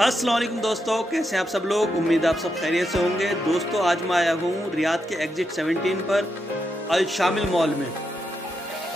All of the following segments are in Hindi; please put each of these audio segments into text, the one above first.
असलम दोस्तों, कैसे हैं आप सब लोग? उम्मीद आप सब खैरियत से होंगे। दोस्तों, आज मैं आया हूँ रियाद के एग्जिट 17 पर, अल शामिल मॉल में।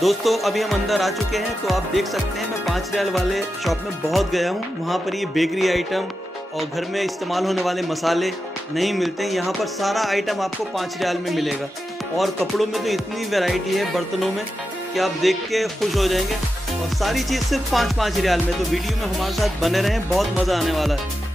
दोस्तों, अभी हम अंदर आ चुके हैं तो आप देख सकते हैं, मैं पाँच रियाल वाले शॉप में बहुत गया हूँ। वहाँ पर ये बेकरी आइटम और घर में इस्तेमाल होने वाले मसाले नहीं मिलते हैं। यहाँ पर सारा आइटम आपको पाँच रियाल में मिलेगा। और कपड़ों में तो इतनी वेराइटी है बर्तनों में कि आप देख के खुश हो जाएँगे। और सारी चीज़ सिर्फ़ पाँच पाँच रियाल में तो वीडियो में हमारे साथ बने रहें, बहुत मज़ा आने वाला है।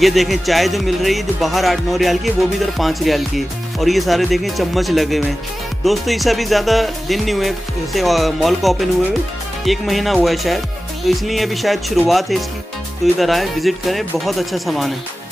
ये देखें, चाय जो मिल रही है जो बाहर आठ नौ रियाल की, वो भी इधर पाँच रियाल की, और ये सारे देखें, चम्मच लगे हुए हैं। दोस्तों, इसे अभी ज़्यादा दिन नहीं हुए जैसे मॉल का ओपन हुए हुए, एक महीना हुआ है शायद तो इसलिए अभी शायद शुरुआत है इसकी। तो इधर आए विज़िट करें बहुत अच्छा सामान है।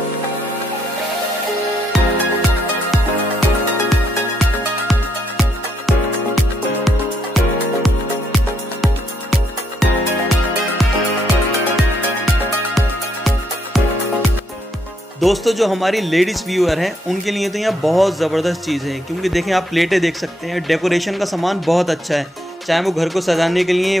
दोस्तों, जो हमारी लेडीज़ व्यूअर हैं, उनके लिए तो यहाँ बहुत ज़बरदस्त चीज़ है, क्योंकि देखें आप प्लेटें देख सकते हैं डेकोरेशन का सामान बहुत अच्छा है। चाहे वो घर को सजाने के लिए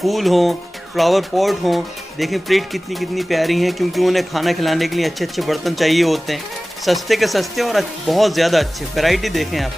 फूल हों फ्लावर पॉट हों देखें प्लेट कितनी कितनी प्यारी हैं, क्योंकि उन्हें खाना खिलाने के लिए अच्छे अच्छे बर्तन चाहिए होते हैं। सस्ते के सस्ते और बहुत ज़्यादा अच्छे वैरायटी देखें आप।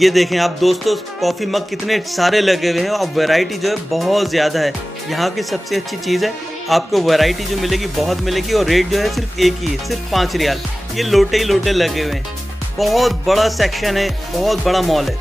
ये देखें आप दोस्तों कॉफ़ी मग कितने सारे लगे हुए हैं और वैरायटी जो है बहुत ज़्यादा है। यहाँ की सबसे अच्छी चीज़ है, आपको वैरायटी जो मिलेगी, बहुत मिलेगी और रेट जो है सिर्फ़ एक ही है, सिर्फ़ पाँच रियाल। ये लोटे ही लोटे लगे हुए हैं। बहुत बड़ा सेक्शन है, बहुत बड़ा मॉल है।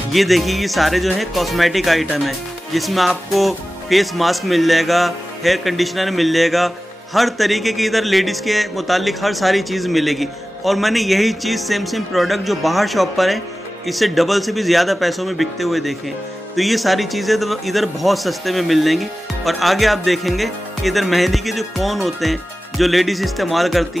ये देखिए ये सारे जो है कॉस्मेटिक आइटम है, जिसमें आपको फेस मास्क मिल जाएगा हेयर कंडीशनर मिल जाएगा, हर तरीके की इधर लेडीज़ के मुतालिक हर सारी चीज़ मिलेगी। और मैंने यही चीज़ सेम सेम प्रोडक्ट जो बाहर शॉप पर है इससे डबल से भी ज़्यादा पैसों में बिकते हुए देखें। तो ये सारी चीज़ें तो इधर बहुत सस्ते में मिल जाएँगी। और आगे आप देखेंगे कि इधर मेहंदी के जो कौन होते हैं, जो लेडीज़ इस्तेमाल करती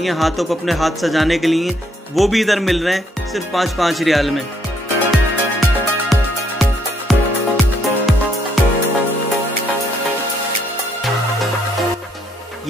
हैं हाथों को अपने हाथ सजाने के लिए, वो भी इधर मिल रहे हैं, सिर्फ़ पाँच पाँच रियाल में।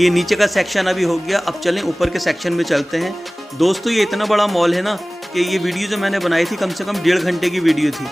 ये नीचे का सेक्शन अभी हो गया, अब चलें ऊपर के सेक्शन में चलते हैं। दोस्तों, ये इतना बड़ा मॉल है ना कि ये वीडियो जो मैंने बनाई थी, कम से कम डेढ़ घंटे की वीडियो थी।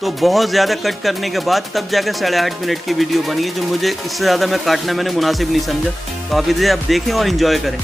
तो बहुत ज़्यादा कट करने के बाद तब जाकर साढ़े आठ मिनट की वीडियो बनी है, जो मुझे इससे ज़्यादा मैं काटना मैंने मुनासिब नहीं समझा। तो आप इसे आप देखें और इन्जॉय करें।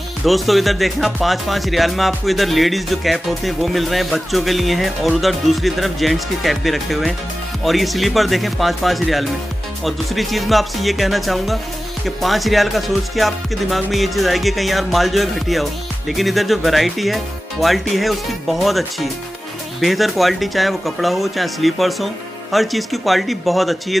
दोस्तों, इधर देखें आप पाँच पाँच रियाल में आपको इधर लेडीज़ जो कैप होते हैं, वो मिल रहे हैं बच्चों के लिए हैं और उधर दूसरी तरफ़ जेंट्स के कैप भी रखे हुए हैं। और ये स्लीपर देखें पाँच पाँच रियाल में। और दूसरी चीज़ मैं आपसे ये कहना चाहूँगा कि पाँच रियाल का सोच के आपके दिमाग में ये चीज़ आएगी कहीं यार माल जो है घटिया हो। लेकिन इधर जो वैरायटी है क्वालिटी है, उसकी बहुत अच्छी है। बेहतर क्वालिटी चाहे वो कपड़ा हो, चाहे स्लीपर्स हो, हर चीज़ की क्वालिटी बहुत अच्छी है।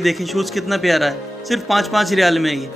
देखें शूज़ कितना प्यारा है। सिर्फ़ पाँच पाँच रियाल में ये।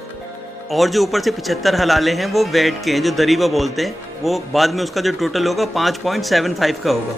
और जो ऊपर से पिछहत्तर हलाले हैं, वो वेट के हैं, जो दरीबा बोलते हैं, वो बाद में उसका जो टोटल होगा, पाँच पॉइंट सेवन फाइव का होगा।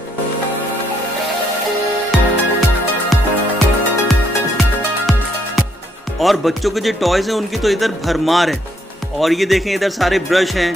और बच्चों के जो टॉयज़ हैं, उनकी तो इधर भरमार है। और ये देखें, इधर सारे ब्रश हैं,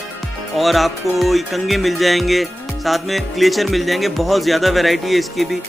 और आपको कंगे मिल जाएँगे, साथ में क्लेचर मिल जाएँगे, बहुत ज़्यादा वैरायटी है इसकी भी।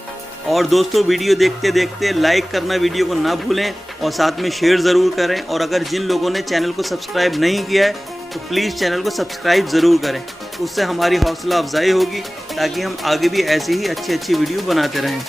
और दोस्तों, वीडियो देखते देखते लाइक करना वीडियो को ना भूलें। और साथ में शेयर ज़रूर करें। और अगर जिन लोगों ने चैनल को सब्सक्राइब नहीं किया है तो प्लीज़ चैनल को सब्सक्राइब ज़रूर करें। उससे हमारी हौसला अफजाई होगी, ताकि हम आगे भी ऐसी ही अच्छी अच्छी वीडियो बनाते रहें।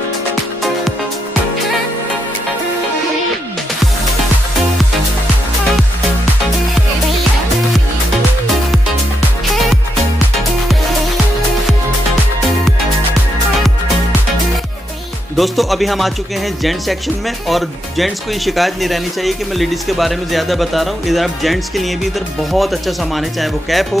दोस्तों, अभी हम आ चुके हैं जेंट्स सेक्शन में और जेंट्स को ये शिकायत नहीं रहनी चाहिए कि मैं लेडीज़ के बारे में ज़्यादा बता रहा हूँ। इधर आप जेंट्स के लिए भी इधर बहुत अच्छा सामान है, चाहे वो कैप हो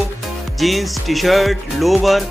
jeans T shirt lower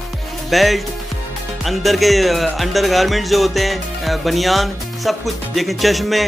belt अंदर के, अंडर गारमेंट्स जो होते हैं बनियान, सब कुछ देखें, चश्मे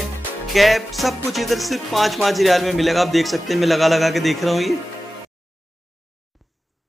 कैप सब कुछ इधर सिर्फ़ पाँच पाँच रियाल में मिलेगा। आप देख सकते हैं, मैं लगा लगा के देख रहा हूँ ये।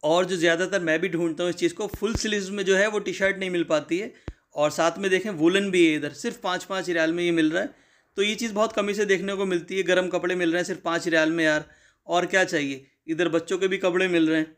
और जो ज़्यादातर मैं भी ढूंढता हूँ इस चीज़ को फुल स्लीव्स में जो है वो टी शर्ट नहीं मिल पाती है। और साथ में देखें वुलन भी है इधर। सिर्फ़ पाँच पाँच रियाल में ये मिल रहा है। तो ये चीज़ बहुत कमी से देखने को मिलती है। गर्म कपड़े मिल रहे हैं सिर्फ़ पाँच रियाल में यार। और क्या चाहिए? इधर बच्चों के भी कपड़े मिल रहे हैं।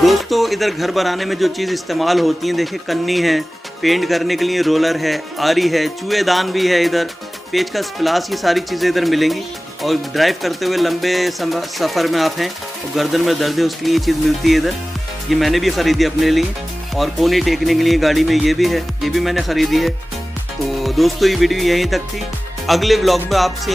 दोस्तों, इधर घर बनाने में जो चीज़ इस्तेमाल होती हैं देखें कन्नी है पेंट करने के लिए रोलर है, आरी है, चूहेदान भी है इधर। पेज का प्लास ये सारी चीज़ें इधर मिलेंगी। और ड्राइव करते हुए लंबे सफ़र में आप हैं और गर्दन में दर्द है, उसके लिए ये चीज़ मिलती है इधर। ये मैंने भी ख़रीदी अपने लिए। और पोनी टेकने के लिए गाड़ी में ये भी है, ये भी मैंने ख़रीदी है। तो दोस्तों, ये वीडियो यहीं तक थी। अगले ब्लॉग में आपसे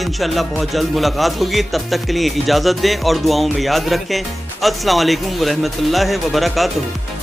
इंशाल्लाह बहुत जल्द मुलाकात होगी। तब तक के लिए इजाज़त दें और दुआओं में याद रखें। अस्सलाम वरहमल वरहमतुल्लाहि व बरकातहू।